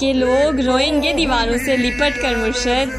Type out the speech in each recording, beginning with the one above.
के लोग रोएँगे दीवारों से लिपट कर मुर्शद।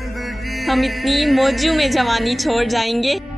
हम इतनी मौजू में जवानी छोड़ जाएँगे।